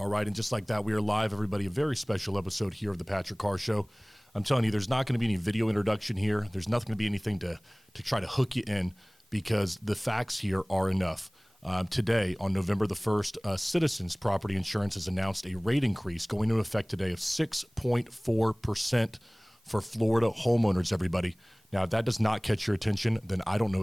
All right, and just like that, we are live, everybody. A very special episode here of the Patrick Carr Show. I'm telling you, there's not going to be any video introduction here. There's nothing going to be anything to to try to hook you in because the facts here are enough. Um, today, on November the 1st, uh, Citizens Property Insurance has announced a rate increase going into effect today of 6.4% for Florida homeowners, everybody. Now, if that does not catch your attention, then I don't know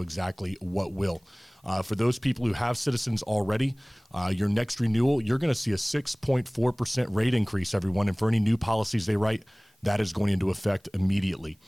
exactly what will. Uh, for those people who have citizens already, uh, your next renewal, you're going to see a 6.4% rate increase, everyone. And for any new policies they write, that is going into effect immediately.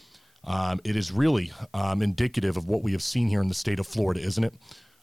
Um, it is really um, indicative of what we have seen here in the state of Florida, isn't it?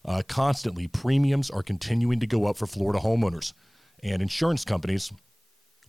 Uh, constantly, premiums are continuing to go up for Florida homeowners, and insurance companies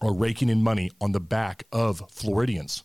are raking in money on the back of Floridians.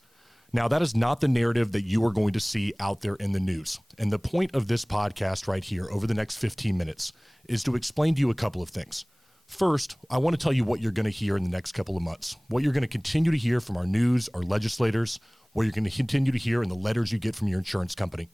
Now, that is not the narrative that you are going to see out there in the news. And the point of this podcast right here over the next 15 minutes is to explain to you a couple of things. First, I want to tell you what you're going to hear in the next couple of months, what you're going to continue to hear from our news, our legislators, what you're going to continue to hear in the letters you get from your insurance company.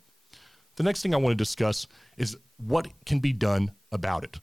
The next thing I want to discuss is what can be done about it.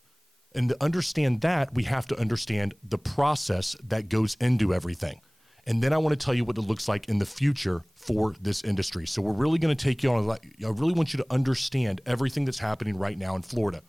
And to understand that, we have to understand the process that goes into everything. And then I want to tell you what it looks like in the future for this industry. So we're really going to take you on. I really want you to understand everything that's happening right now in Florida.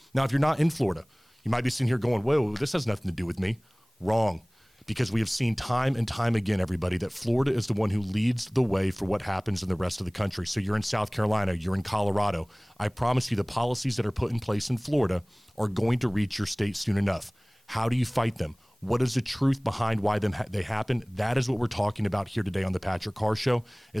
Now, if you're not in Florida, you might be sitting here going, whoa, this has nothing to do with me. Wrong. Because we have seen time and time again, everybody, that Florida is the one who leads the way for what happens in the rest of the country. So you're in South Carolina, you're in Colorado. I promise you, the policies that are put in place in Florida are going to reach your state soon enough. How do you fight them? What is the truth behind why them ha- they happen? That is what we're talking about here today on the Patrick Carr Show. A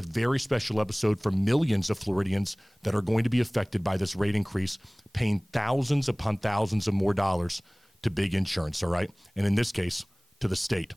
very special episode for millions of Floridians that are going to be affected by this rate increase, paying thousands upon thousands of more dollars to big insurance, all right? And in this case, to the state.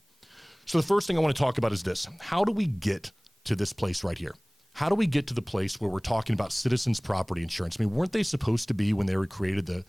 So the first thing I want to talk about is this. How do we get to this place right here? How do we get to the place where we're talking about citizens property insurance? I mean, weren't they supposed to be when they were created the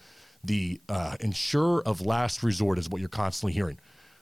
the uh, insurer of last resort is what you're constantly hearing.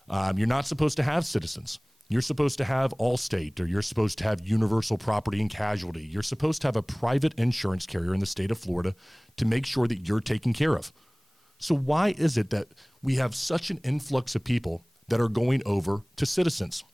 Um, you're not supposed to have citizens. You're supposed to have Allstate, or you're supposed to have Universal Property and Casualty. You're supposed to have a private insurance carrier in the state of Florida to make sure that you're taken care of. So, why is it that we have such an influx of people that are going over to citizens?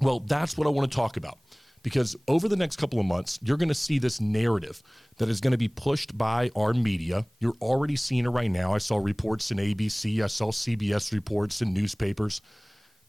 Well, that's what I want to talk about because over the next couple of months, you're going to see this narrative that is going to be pushed by our media. You're already seeing it right now. I saw reports in ABC, I saw CBS reports in newspapers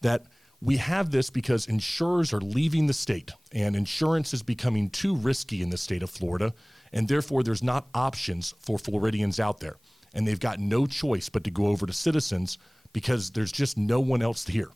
that we have this because insurers are leaving the state and insurance is becoming too risky in the state of Florida. And therefore, there's not options for Floridians out there. And they've got no choice but to go over to citizens because there's just no one else here.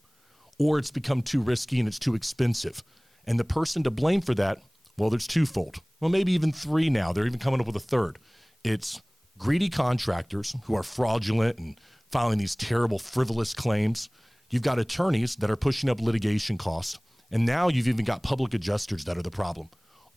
Or it's become too risky and it's too expensive. And the person to blame for that, well, there's twofold. Well, maybe even three now. They're even coming up with a third. It's greedy contractors who are fraudulent and filing these terrible, frivolous claims. You've got attorneys that are pushing up litigation costs. And now you've even got public adjusters that are the problem.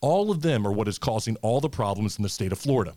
All of them are what is causing all the problems in the state of Florida.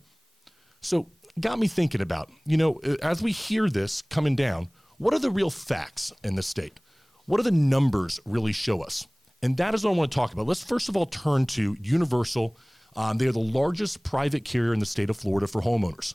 So, got me thinking about, you know, as we hear this coming down, what are the real facts in the state? What do the numbers really show us? And that is what I want to talk about. Let's first of all turn to Universal. Um, they are the largest private carrier in the state of Florida for homeowners.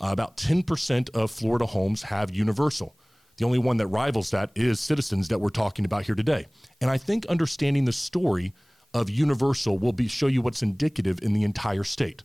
Uh, about 10% of Florida homes have Universal. The only one that rivals that is Citizens that we're talking about here today. And I think understanding the story of Universal will be show you what's indicative in the entire state.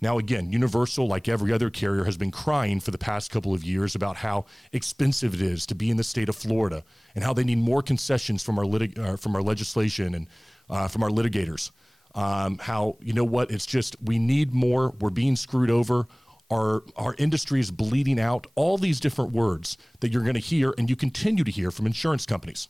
Now, again, Universal, like every other carrier, has been crying for the past couple of years about how expensive it is to be in the state of Florida and how they need more concessions from our, litig- uh, from our legislation and uh, from our litigators. Um, how, you know what, it's just we need more, we're being screwed over, our, our industry is bleeding out, all these different words that you're going to hear and you continue to hear from insurance companies.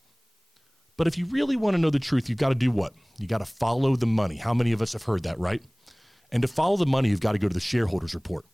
But if you really want to know the truth, you've got to do what? You got to follow the money. How many of us have heard that, right? And to follow the money, you've got to go to the shareholders report.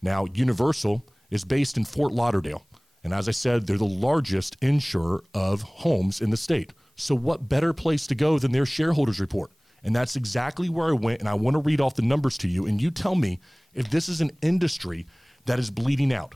Now, Universal is based in Fort Lauderdale. And as I said, they're the largest insurer of homes in the state. So, what better place to go than their shareholders report? And that's exactly where I went. And I want to read off the numbers to you. And you tell me if this is an industry that is bleeding out,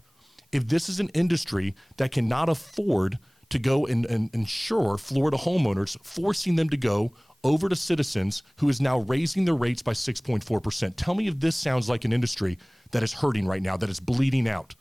if this is an industry that cannot afford to go and, and insure Florida homeowners, forcing them to go over to Citizens, who is now raising their rates by 6.4%. Tell me if this sounds like an industry that is hurting right now, that is bleeding out.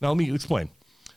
Now, let me explain.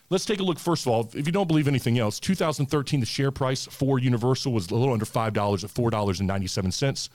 Let's take a look first of all. If you don't believe anything else, 2013 the share price for Universal was a little under five dollars at four dollars and ninety seven cents.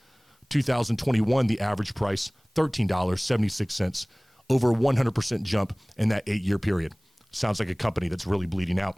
2021 the average price thirteen dollars seventy six cents, over 100 percent jump in that eight year period. Sounds like a company that's really bleeding out.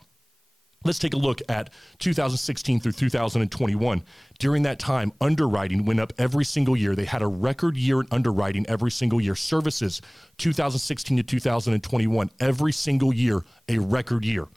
Let's take a look at 2016 through 2021. During that time, underwriting went up every single year. They had a record year in underwriting every single year. Services, 2016 to 2021, every single year, a record year.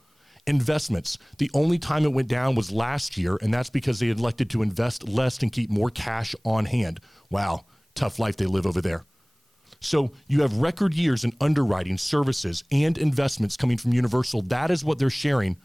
Investments, the only time it went down was last year, and that's because they elected to invest less and keep more cash on hand. Wow, tough life they live over there. So you have record years in underwriting, services, and investments coming from Universal. That is what they're sharing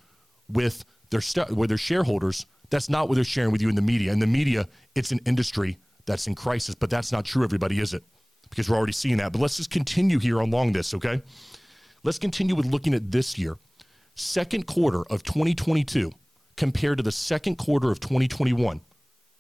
with their st- with their shareholders. That's not what they're sharing with you in the media. In the media, it's an industry that's in crisis, but that's not true, everybody, is it? Because we're already seeing that. But let's just continue here along this, okay? Let's continue with looking at this year. Second quarter of 2022 compared to the second quarter of 2021,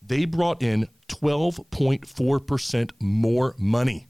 they brought in 12.4% more money.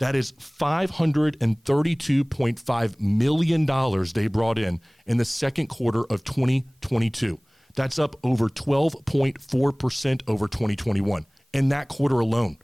That is $532.5 million they brought in in the second quarter of 2022. That's up over 12.4% over 2021 in that quarter alone.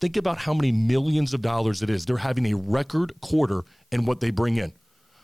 Think about how many millions of dollars it is. They're having a record quarter in what they bring in.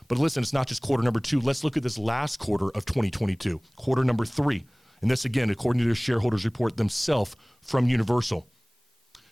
But listen, it's not just quarter number two. Let's look at this last quarter of 2022, quarter number three. And this, again, according to their shareholders report themselves from Universal.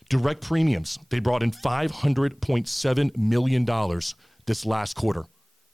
Direct premiums, they brought in $500.7 million this last quarter.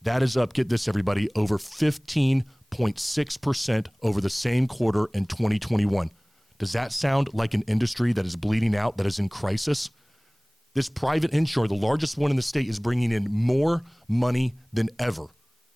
That is up, get this, everybody, over 15.6% over the same quarter in 2021. Does that sound like an industry that is bleeding out, that is in crisis? This private insurer, the largest one in the state, is bringing in more money than ever.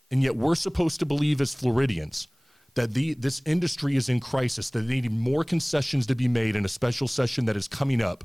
And yet we're supposed to believe as Floridians that the, this industry is in crisis, that they need more concessions to be made in a special session that is coming up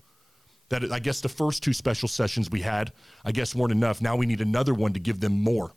that I guess the first two special sessions we had, I guess weren't enough. Now we need another one to give them more.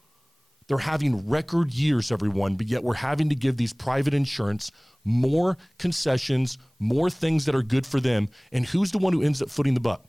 They're having record years, everyone, but yet we're having to give these private insurance more concessions, more things that are good for them. And who's the one who ends up footing the buck?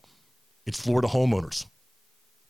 It's Florida homeowners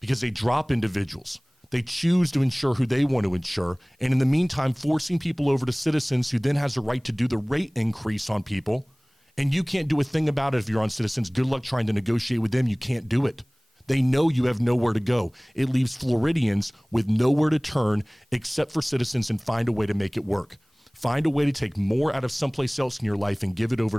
because they drop individuals. They choose to insure who they want to insure. And in the meantime, forcing people over to citizens who then has a right to do the rate increase on people and you can't do a thing about it if you're on Citizens. Good luck trying to negotiate with them. You can't do it. They know you have nowhere to go. It leaves Floridians with nowhere to turn except for Citizens and find a way to make it work. Find a way to take more out of someplace else in your life and give it over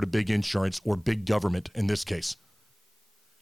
to big insurance or big government in this case.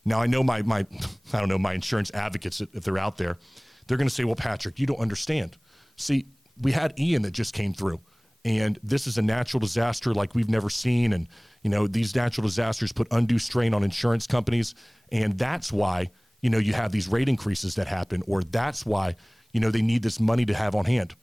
Now I know my my I don't know my insurance advocates if they're out there, they're going to say, "Well, Patrick, you don't understand." See, we had Ian that just came through, and this is a natural disaster like we've never seen, and you know, these natural disasters put undue strain on insurance companies. And that's why, you know, you have these rate increases that happen, or that's why, you know, they need this money to have on hand.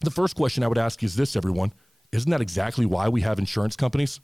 The first question I would ask you is this, everyone. Isn't that exactly why we have insurance companies?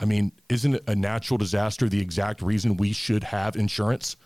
I mean, isn't a natural disaster the exact reason we should have insurance?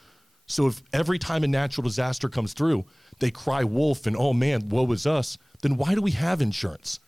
So if every time a natural disaster comes through, they cry wolf and, oh man, woe is us, then why do we have insurance?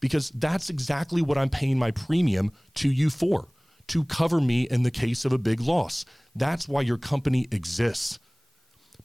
Because that's exactly what I'm paying my premium to you for to cover me in the case of a big loss. That's why your company exists.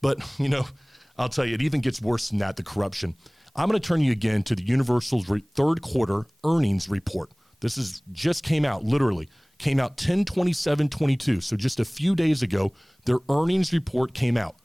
But, you know, I'll tell you, it even gets worse than that the corruption. I'm going to turn you again to the Universal's re- third quarter earnings report. This is just came out, literally, came out 10 27 22. So just a few days ago, their earnings report came out.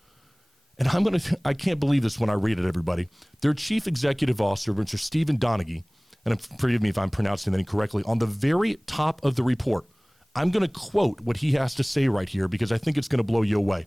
And I'm going to, I can't believe this when I read it, everybody. Their chief executive officer, Mr. Stephen Donaghy, and forgive me if I'm pronouncing that incorrectly, on the very top of the report, I'm going to quote what he has to say right here because I think it's going to blow you away.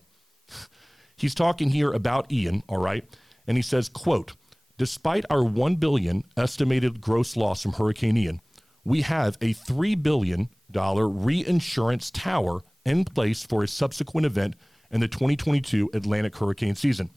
He's talking here about Ian, all right? And he says, quote, despite our 1 billion estimated gross loss from Hurricane Ian, we have a 3 billion dollar reinsurance tower in place for a subsequent event in the 2022 Atlantic hurricane season.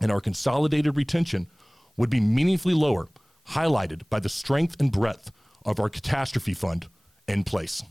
And our consolidated retention would be meaningfully lower highlighted by the strength and breadth of our catastrophe fund in place.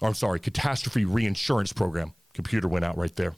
Or, I'm sorry, catastrophe reinsurance program. Computer went out right there.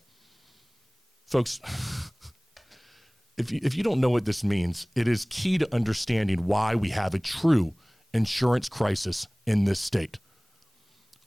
Folks, if you, if you don't know what this means, it is key to understanding why we have a true insurance crisis in this state.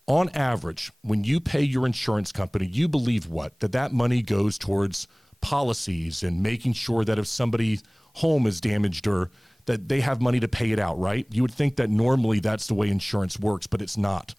On average, when you pay your insurance company, you believe what? That that money goes towards policies and making sure that if somebody's home is damaged or that they have money to pay it out, right? You would think that normally that's the way insurance works, but it's not.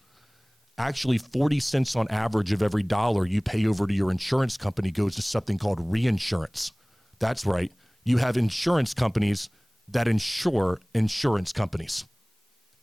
Actually, 40 cents on average of every dollar you pay over to your insurance company goes to something called reinsurance. That's right. You have insurance companies that insure insurance companies.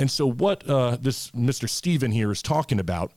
And so, what uh, this Mr. Stephen here is talking about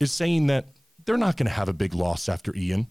is saying that they're not going to have a big loss after Ian.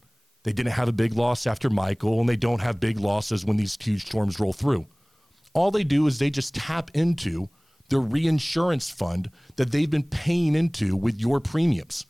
They didn't have a big loss after Michael, and they don't have big losses when these huge storms roll through. All they do is they just tap into the reinsurance fund that they've been paying into with your premiums.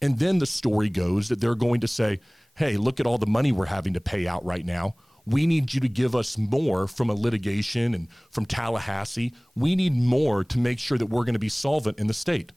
And then the story goes that they're going to say, hey, look at all the money we're having to pay out right now. We need you to give us more from a litigation and from Tallahassee. We need more to make sure that we're going to be solvent in the state.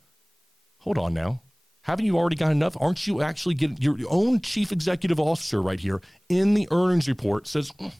Hold on now. Haven't you already got enough? Aren't you actually getting your own chief executive officer right here in the earnings report says, mm,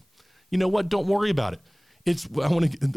you know what? Don't worry about it. It's I want to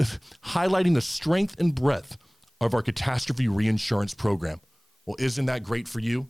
highlighting the strength and breadth of our catastrophe reinsurance program. Well, isn't that great for you?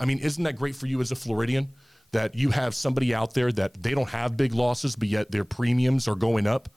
I mean, isn't that great for you as a Floridian that you have somebody out there that they don't have big losses, but yet their premiums are going up?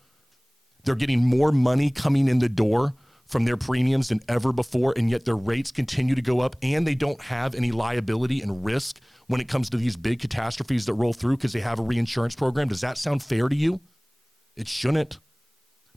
They're getting more money coming in the door from their premiums than ever before, and yet their rates continue to go up, and they don't have any liability and risk when it comes to these big catastrophes that roll through because they have a reinsurance program. Does that sound fair to you? It shouldn't.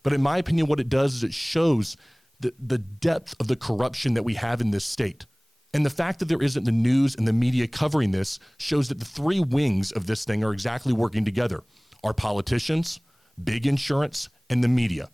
But in my opinion, what it does is it shows the, the depth of the corruption that we have in this state. And the fact that there isn't the news and the media covering this shows that the three wings of this thing are exactly working together our politicians, big insurance, and the media.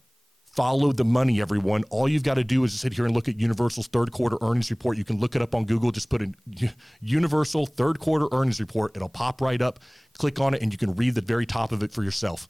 Follow the money, everyone. All you've got to do is sit here and look at Universal's third quarter earnings report. You can look it up on Google. Just put in Universal third quarter earnings report. It'll pop right up. Click on it, and you can read the very top of it for yourself.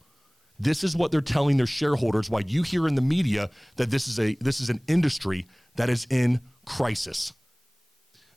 This is what they're telling their shareholders. Why you hear in the media that this is a this is an industry that is in crisis.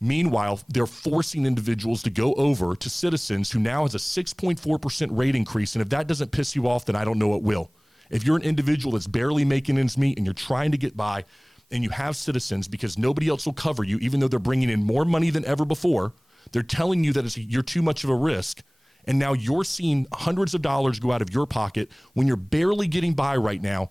Meanwhile, they're forcing individuals to go over to Citizens, who now has a 6.4% rate increase. And if that doesn't piss you off, then I don't know what will. If you're an individual that's barely making ends meet and you're trying to get by, and you have Citizens because nobody else will cover you, even though they're bringing in more money than ever before, they're telling you that you're too much of a risk and now you're seeing hundreds of dollars go out of your pocket when you're barely getting by right now,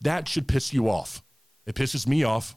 that should piss you off. It pisses me off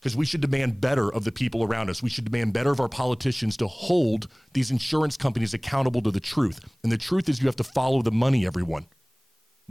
because we should demand better of the people around us. We should demand better of our politicians to hold these insurance companies accountable to the truth. And the truth is, you have to follow the money, everyone.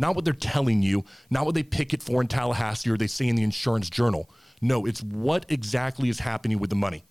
Not what they're telling you, not what they picket for in Tallahassee or they say in the insurance journal. No, it's what exactly is happening with the money.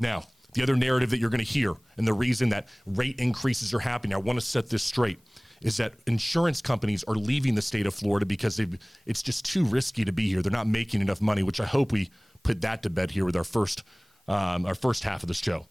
Now, the other narrative that you're going to hear, and the reason that rate increases are happening, I want to set this straight, is that insurance companies are leaving the state of Florida because it's just too risky to be here. They're not making enough money, which I hope we put that to bed here with our first, um, our first half of the show.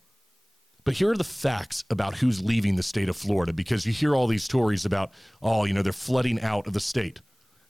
But here are the facts about who's leaving the state of Florida because you hear all these stories about, oh, you know, they're flooding out of the state.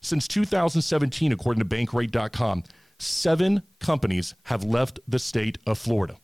Since 2017, according to bankrate.com, seven companies have left the state of Florida.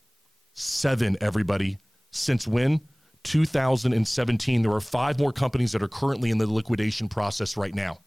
Seven, everybody. Since when? 2017. There are five more companies that are currently in the liquidation process right now.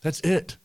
That's it.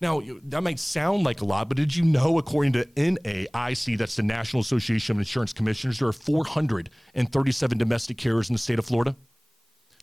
Now, that might sound like a lot, but did you know, according to NAIC, that's the National Association of Insurance Commissioners, there are 437 domestic carriers in the state of Florida?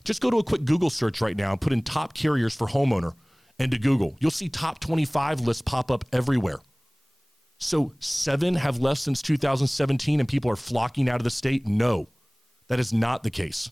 Just go to a quick Google search right now and put in top carriers for homeowner into Google. You'll see top 25 lists pop up everywhere. So seven have left since 2017 and people are flocking out of the state? No, that is not the case.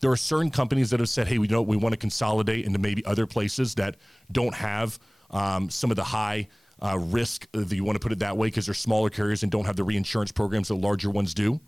There are certain companies that have said, hey, we we want to consolidate into maybe other places that don't have um, some of the high uh, risk, if you want to put it that way, because they're smaller carriers and don't have the reinsurance programs that larger ones do.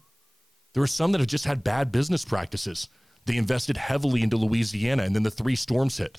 There are some that have just had bad business practices. They invested heavily into Louisiana and then the three storms hit.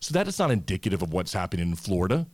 So that is not indicative of what's happening in Florida.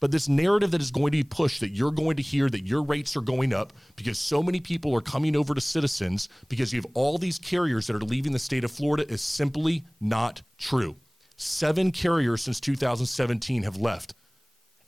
But this narrative that is going to be pushed that you're going to hear that your rates are going up because so many people are coming over to Citizens because you have all these carriers that are leaving the state of Florida is simply not true. Seven carriers since 2017 have left.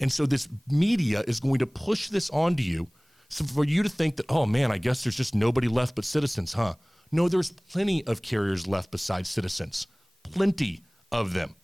And so this media is going to push this onto you so for you to think that, oh man, I guess there's just nobody left but Citizens, huh? No, there's plenty of carriers left besides Citizens. Plenty of them.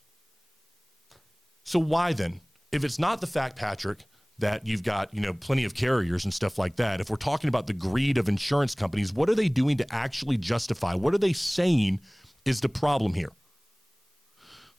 So why then if it's not the fact, Patrick, that you've got, you know, plenty of carriers and stuff like that. If we're talking about the greed of insurance companies, what are they doing to actually justify? What are they saying is the problem here?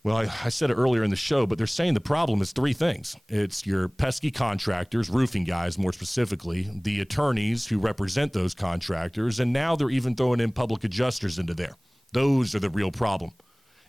Well, I, I, said it earlier in the show, but they're saying the problem is three things it's your pesky contractors, roofing guys more specifically, the attorneys who represent those contractors, and now they're even throwing in public adjusters into there. Those are the real problem.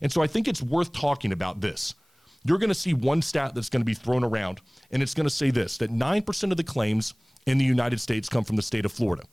And so I think it's worth talking about this. You're going to see one stat that's going to be thrown around, and it's going to say this that 9% of the claims in the United States come from the state of Florida,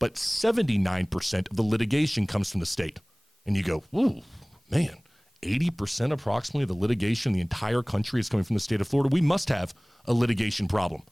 but 79% of the litigation comes from the state. And you go, ooh, man 80% approximately of the litigation in the entire country is coming from the state of Florida. We must have a litigation problem.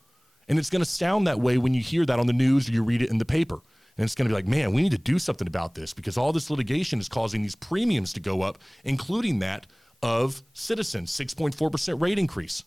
And it's going to sound that way when you hear that on the news or you read it in the paper. And it's going to be like, man, we need to do something about this because all this litigation is causing these premiums to go up, including that of Citizens, 6.4% rate increase.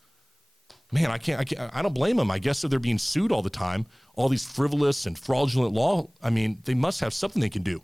Man, I can't, I can't, I don't blame them. I guess if they're being sued all the time, all these frivolous and fraudulent law, I mean, they must have something they can do.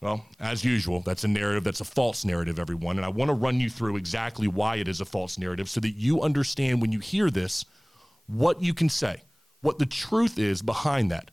Well, as usual, that's a narrative that's a false narrative, everyone. And I want to run you through exactly why it is a false narrative so that you understand when you hear this what you can say, what the truth is behind that.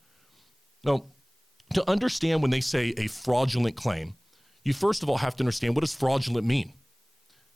Now, to understand when they say a fraudulent claim, you first of all have to understand what does fraudulent mean?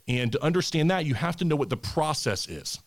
And to understand that, you have to know what the process is.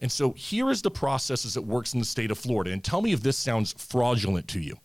And so here is the process as it works in the state of Florida. And tell me if this sounds fraudulent to you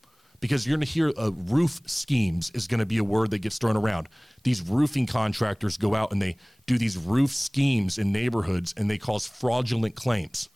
because you're going to hear uh, roof schemes is going to be a word that gets thrown around. These roofing contractors go out and they do these roof schemes in neighborhoods and they cause fraudulent claims.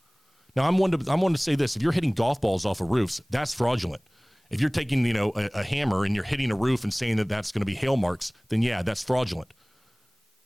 Now, I'm one to I'm one to say this: if you're hitting golf balls off of roofs, that's fraudulent. If you're taking you know a, a hammer and you're hitting a roof and saying that that's going to be hail marks, then yeah, that's fraudulent.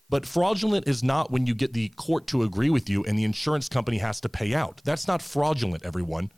But fraudulent is not when you get the court to agree with you and the insurance company has to pay out. That's not fraudulent, everyone.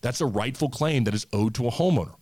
That's a rightful claim that is owed to a homeowner.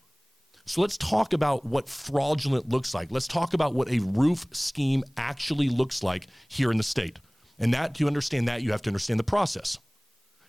So let's talk about what fraudulent looks like. Let's talk about what a roof scheme actually looks like here in the state. And that to understand that, you have to understand the process.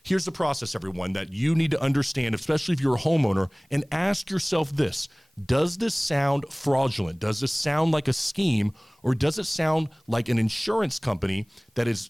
Here's the process, everyone, that you need to understand, especially if you're a homeowner, and ask yourself this Does this sound fraudulent? Does this sound like a scheme? Or does it sound like an insurance company that is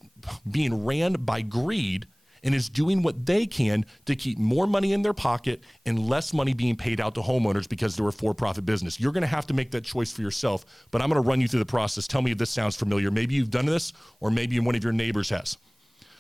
being ran by greed and is doing what they can to keep more money in their pocket and less money being paid out to homeowners because they're a for profit business. You're going to have to make that choice for yourself, but I'm going to run you through the process. Tell me if this sounds familiar. Maybe you've done this, or maybe one of your neighbors has.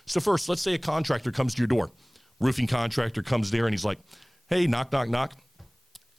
So, first, let's say a contractor comes to your door. Roofing contractor comes there and he's like, hey, knock, knock, knock.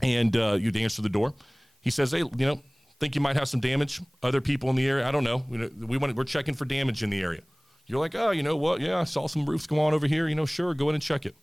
And uh, you answer the door. He says, hey, you know, think you might have some damage. Other people in the area, I don't know. We, we want, we're checking for damage in the area. You're like, oh, you know what? Yeah, I saw some roofs go on over here. You know, sure, go in and check it.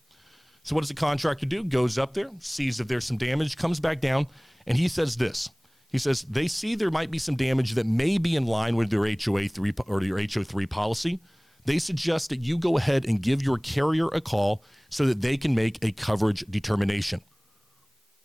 So what does the contractor do? Goes up there, sees if there's some damage, comes back down, and he says this. He says they see there might be some damage that may be in line with their HOA three or your HO3 policy. They suggest that you go ahead and give your carrier a call so that they can make a coverage determination.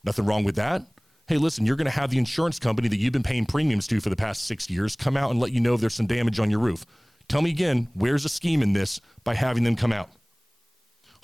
Nothing wrong with that. Hey, listen, you're going to have the insurance company that you've been paying premiums to for the past six years come out and let you know if there's some damage on your roof. Tell me again, where's the scheme in this by having them come out?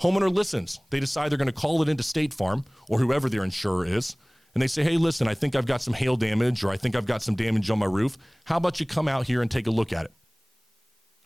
Homeowner listens. They decide they're going to call it into State Farm or whoever their insurer is. And they say, hey, listen, I think I've got some hail damage or I think I've got some damage on my roof. How about you come out here and take a look at it?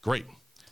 Great.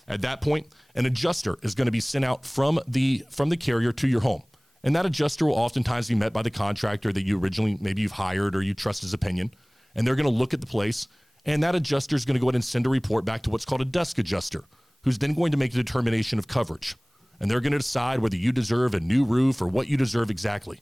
At that point, an adjuster is going to be sent out from the from the carrier to your home. And that adjuster will oftentimes be met by the contractor that you originally maybe you've hired or you trust his opinion. And they're going to look at the place and that adjuster is going to go ahead and send a report back to what's called a desk adjuster, who's then going to make a determination of coverage. And they're going to decide whether you deserve a new roof or what you deserve exactly.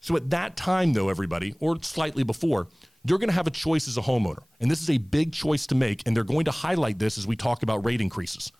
So at that time, though, everybody, or slightly before, you're going to have a choice as a homeowner. And this is a big choice to make. And they're going to highlight this as we talk about rate increases.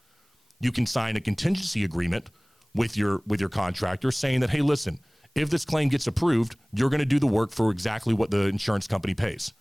You can sign a contingency agreement with your with your contractor saying that, hey, listen, if this claim gets approved, you're going to do the work for exactly what the insurance company pays.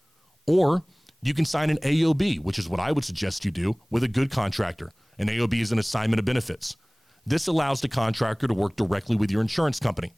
Or you can sign an AOB, which is what I would suggest you do with a good contractor. An AOB is an assignment of benefits. This allows the contractor to work directly with your insurance company.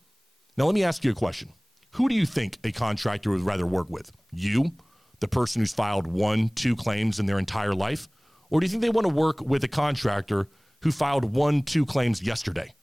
Now, let me ask you a question. Who do you think a contractor would rather work with? You, the person who's filed one, two claims in their entire life? Or do you think they want to work with a contractor who filed one, two claims yesterday?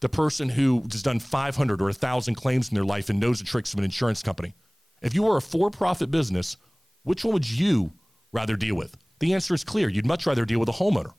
The person who has done 500 or 1,000 claims in their life and knows the tricks of an insurance company. If you are a for profit business, which one would you rather deal with? The answer is clear. You'd much rather deal with a homeowner.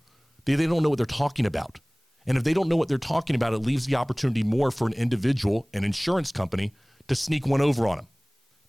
They, they don't know what they're talking about. And if they don't know what they're talking about, it leaves the opportunity more for an individual, an insurance company, to sneak one over on them,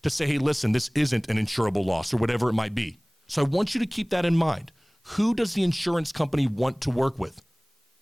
to say, hey, listen, this isn't an insurable loss or whatever it might be. So I want you to keep that in mind. Who does the insurance company want to work with?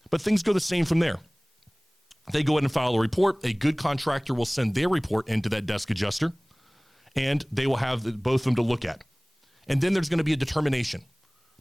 But things go the same from there. They go ahead and file a report. A good contractor will send their report into that desk adjuster, and they will have both of them to look at. And then there's going to be a determination.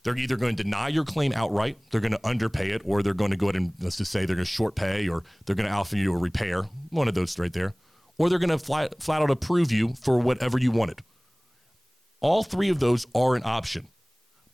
They're either going to deny your claim outright, they're going to underpay it, or they're going to go ahead and let's just say they're going to short pay, or they're going to offer you a repair, one of those right there, or they're going to flat, flat out approve you for whatever you wanted. All three of those are an option.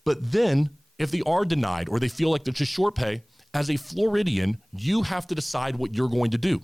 But then, if they are denied or they feel like they're just short pay, as a Floridian, you have to decide what you're going to do.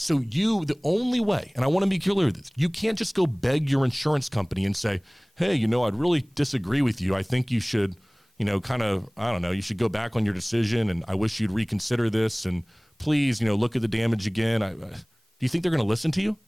So you, the only way, and I want to be clear with this, you can't just go beg your insurance company and say, hey, you know, I'd really disagree with you. I think you should, you know, kind of, I don't know, you should go back on your decision and I wish you'd reconsider this and please, you know, look at the damage again. I, uh, do you think they're going to listen to you?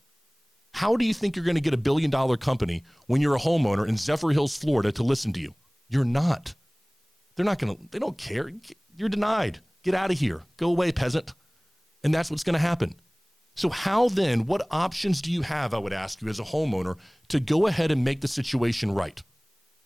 How do you think you're going to get a billion dollar company when you're a homeowner in Zephyrhills, Florida to listen to you? You're not. They're not going to, they don't care. You're denied. Get out of here. Go away, peasant. And that's what's going to happen. So, how then, what options do you have, I would ask you as a homeowner, to go ahead and make the situation right?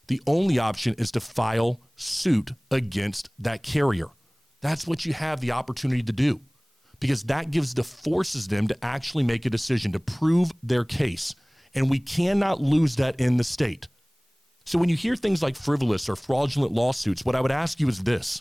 The only option is to file suit against that carrier. That's what you have the opportunity to do because that gives the forces them to actually make a decision to prove their case. And we cannot lose that in the state. So when you hear things like frivolous or fraudulent lawsuits, what I would ask you is this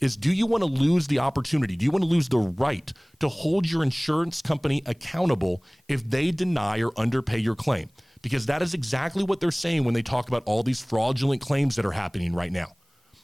is do you want to lose the opportunity? Do you want to lose the right to hold your insurance company accountable if they deny or underpay your claim? Because that is exactly what they're saying when they talk about all these fraudulent claims that are happening right now.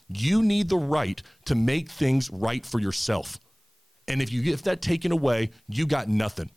You need the right to make things right for yourself. And if you get that taken away, you got nothing.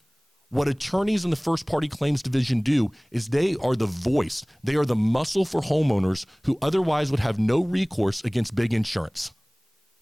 What attorneys in the first party claims division do is they are the voice, they are the muscle for homeowners who otherwise would have no recourse against big insurance.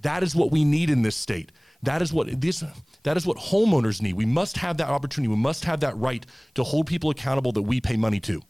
That is what we need in this state. That is what this that is what homeowners need. We must have that opportunity. We must have that right to hold people accountable that we pay money to.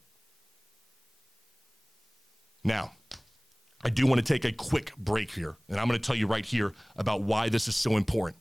Now, I do want to take a quick break here, and I'm going to tell you right here about why this is so important.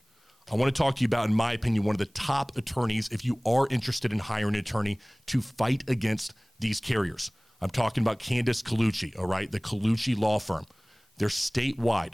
I want to talk to you about, in my opinion, one of the top attorneys, if you are interested in hiring an attorney to fight against these carriers. I'm talking about Candice Colucci, all right, the Colucci Law Firm. They're statewide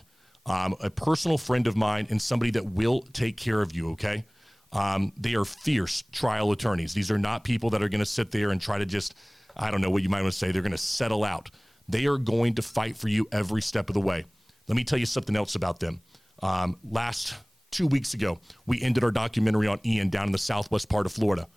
um, a personal friend of mine, and somebody that will take care of you, okay? Um, they are fierce trial attorneys. These are not people that are going to sit there and try to just, I don't know what you might want to say, they're going to settle out. They are going to fight for you every step of the way. Let me tell you something else about them. Um, last two weeks ago, we ended our documentary on Ian down in the southwest part of Florida.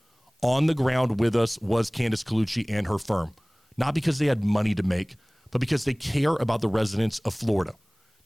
On the ground with us was Candice Colucci and her firm, not because they had money to make, but because they care about the residents of Florida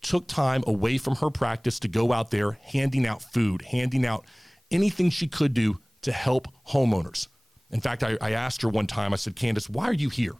took time away from her practice to go out there handing out food, handing out anything she could do to help homeowners. In fact, I, I asked her one time, I said, Candice, why are you here?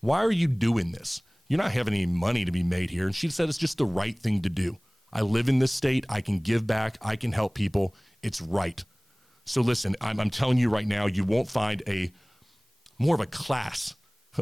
Why are you doing this? You're not having any money to be made here. And she said, it's just the right thing to do. I live in this state. I can give back. I can help people. It's right. So listen, I'm, I'm telling you right now, you won't find a more of a class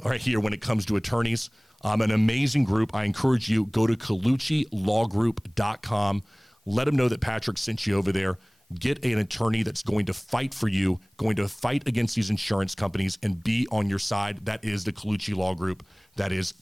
right here when it comes to attorneys. Um, an amazing group. I encourage you, go to ColucciLawGroup.com. Let them know that Patrick sent you over there. Get an attorney that's going to fight for you, going to fight against these insurance companies and be on your side. That is the Colucci Law Group. That is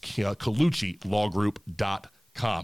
uh.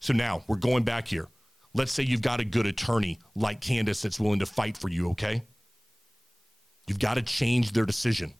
So now we're going back here. Let's say you've got a good attorney like Candice that's willing to fight for you, okay? You've got to change their decision.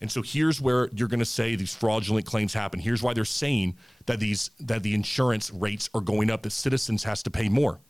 And so here's where you're going to say these fraudulent claims happen. Here's why they're saying that these that the insurance rates are going up that citizens has to pay more.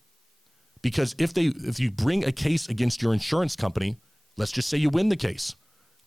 Because if they if you bring a case against your insurance company, let's just say you win the case,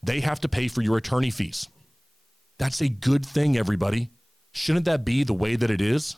they have to pay for your attorney fees. That's a good thing everybody. Shouldn't that be the way that it is?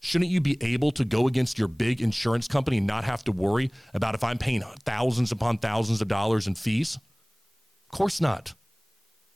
Shouldn't you be able to go against your big insurance company and not have to worry about if I'm paying thousands upon thousands of dollars in fees? Of course not.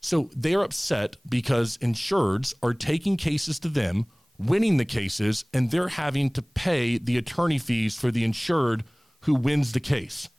So they're upset because insureds are taking cases to them, winning the cases, and they're having to pay the attorney fees for the insured who wins the case.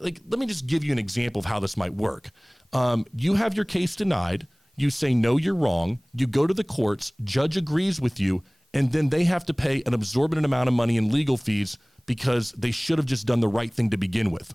Like, let me just give you an example of how this might work. Um, you have your case denied. You say, no, you're wrong. You go to the courts, judge agrees with you, and then they have to pay an absorbent amount of money in legal fees because they should have just done the right thing to begin with.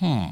Hmm.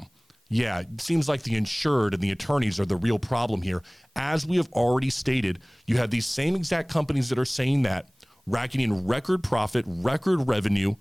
Yeah, it seems like the insured and the attorneys are the real problem here. As we have already stated, you have these same exact companies that are saying that, racking in record profit, record revenue,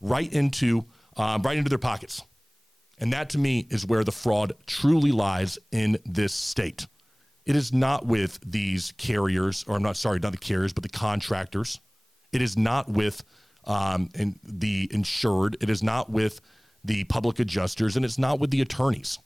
right into um, right into their pockets. And that to me is where the fraud truly lies in this state. It is not with these carriers, or I'm not sorry, not the carriers, but the contractors. It is not with um, the insured. It is not with the public adjusters, and it's not with the attorneys.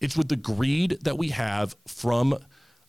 It's with the greed that we have from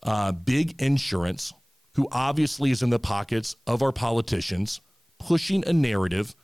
uh, big insurance, who obviously is in the pockets of our politicians, pushing a narrative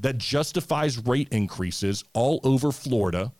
that justifies rate increases all over Florida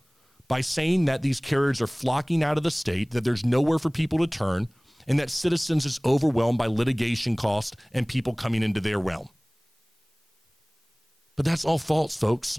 by saying that these carriers are flocking out of the state, that there's nowhere for people to turn, and that citizens is overwhelmed by litigation costs and people coming into their realm. But that's all false, folks.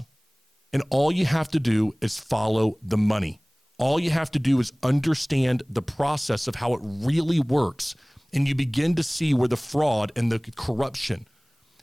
And all you have to do is follow the money. All you have to do is understand the process of how it really works. And you begin to see where the fraud and the corruption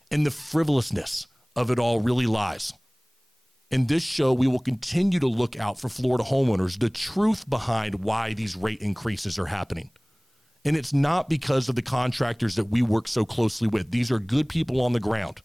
and the frivolousness of it all really lies. In this show, we will continue to look out for Florida homeowners, the truth behind why these rate increases are happening. And it's not because of the contractors that we work so closely with. These are good people on the ground.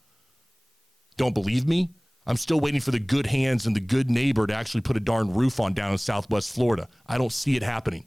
Don't believe me? I'm still waiting for the good hands and the good neighbor to actually put a darn roof on down in Southwest Florida. I don't see it happening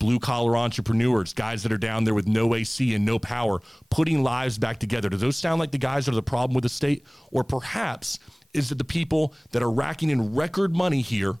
blue collar entrepreneurs, guys that are down there with no AC and no power, putting lives back together. Do those sound like the guys that are the problem with the state? Or perhaps is it the people that are racking in record money here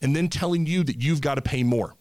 and then telling you that you've got to pay more?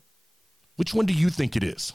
Which one do you think it is?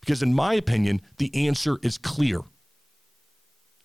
Because, in my opinion, the answer is clear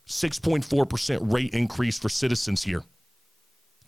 6.4% rate increase for citizens here.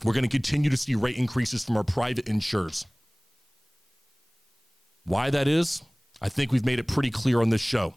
We're going to continue to see rate increases from our private insurers. Why that is, I think we've made it pretty clear on this show.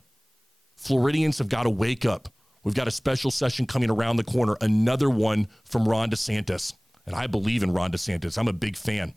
Floridians have got to wake up. We've got a special session coming around the corner, another one from Ron DeSantis. And I believe in Ron DeSantis. I'm a big fan,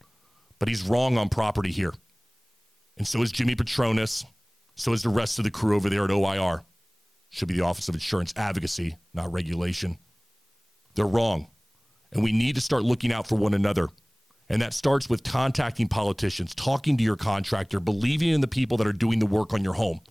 but he's wrong on property here. And so is Jimmy Patronis. So is the rest of the crew over there at OIR. Should be the Office of Insurance Advocacy, not regulation. They're wrong. And we need to start looking out for one another. And that starts with contacting politicians, talking to your contractor, believing in the people that are doing the work on your home,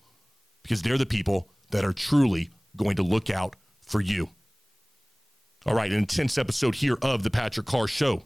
because they're the people that are truly going to look out for you. All right, an intense episode here of the Patrick Carr Show.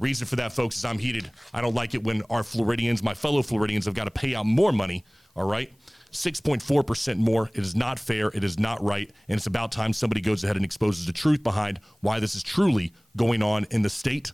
Reason for that, folks, is I'm heated. I don't like it when our Floridians, my fellow Floridians, have got to pay out more money. All right. 6.4% more. It is not fair. It is not right. And it's about time somebody goes ahead and exposes the truth behind why this is truly going on in the state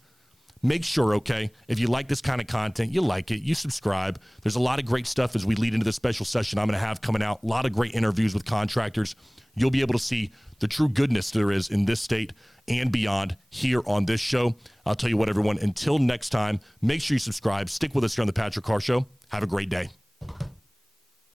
make sure, okay, if you like this kind of content, you like it, you subscribe. There's a lot of great stuff as we lead into the special session I'm going to have coming out. A lot of great interviews with contractors. You'll be able to see the true goodness there is in this state and beyond here on this show. I'll tell you what, everyone, until next time, make sure you subscribe. Stick with us here on The Patrick Carr Show. Have a great day.